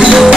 them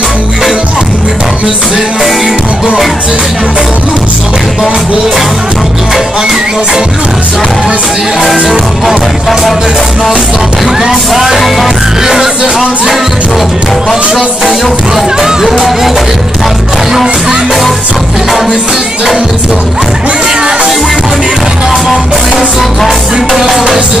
hungry, but me say no give no gun. Say it no solution, we gon' go and drug And it no solution, me say to up. All of this no stop, you gon' fly, you stay. Me say until you drop, but trust me, you flow. You won't go get and you feel up tough. In our system, it's up. We see we money like a mountain, so come we play with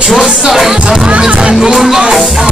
Trust sight, and we no life.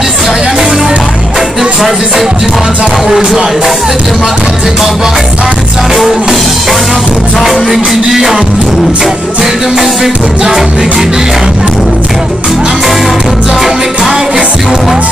The sky, and you know? Them try to set the water all dry. Let them a take a back, start a low. And I put on me Gideon boot. Tell them if we put on me Gideon boot. I'm gonna put on me khaki suit.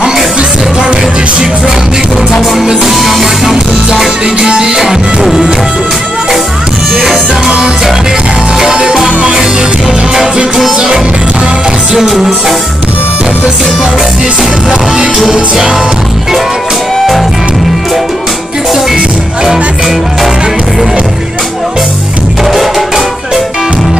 I'm if we separate the sheep from the goat. I want me sing a man and put on the Gideon boot.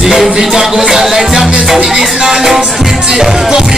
If it goes a light a mistake, it's not no scripty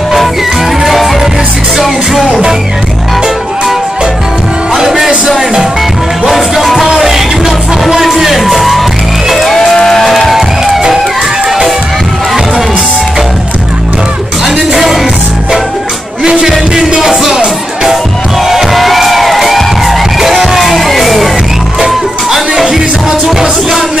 are Thomas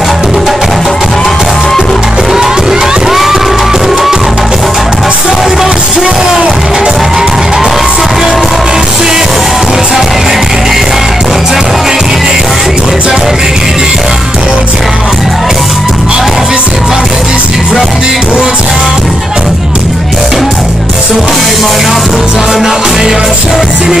So I'm gonna put on a iron. Shirt, see me.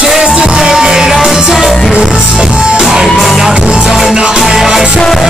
Chase the devil out of boots. I'm gonna put on a iron. Shirt.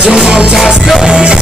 To outer space